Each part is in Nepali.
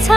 草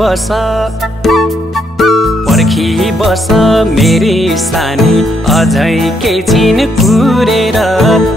बस। पर्खी बस मेरी सानी। अझै के चिन कुरेर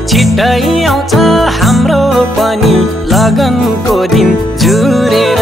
छिटै आउँछ हाम्रो पनि लगनको दिन जुरेर।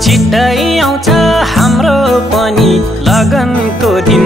छिटै आउँछ हाम्रो पनि लगनको दिन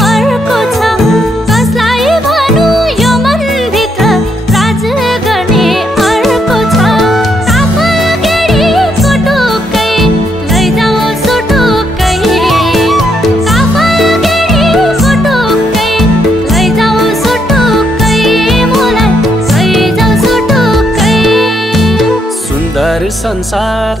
संसार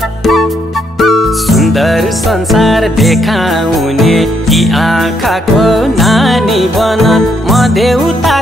सुन्दर संसार देखाउने ती आँखाको नानी बन म देउता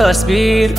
तस्बिर।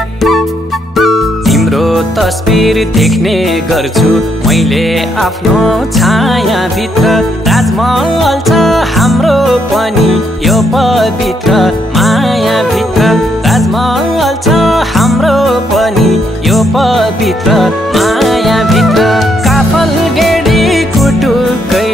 तिम्रो तस्बिर देख्ने गर्छु। मैले आफ्नो छायाभित्र। राजमहल छ हाम्रो पनि यो पवित्र मायाभित्र। राजमहल छ हाम्रो पनि यो पवित्र मायाभित्र। काफल गेडी कुटुकै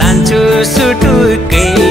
लान्छु सुटुकै।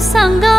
सांगा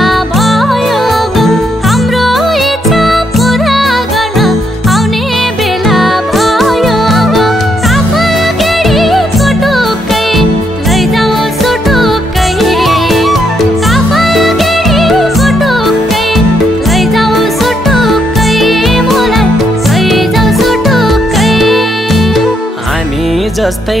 जस्तै।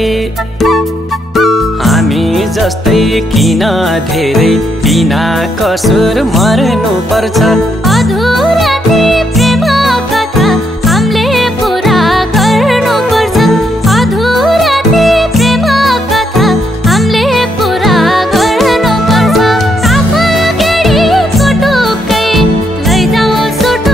हामी जस्तै किन धेरै बिना कसुर मर्नु पर्छ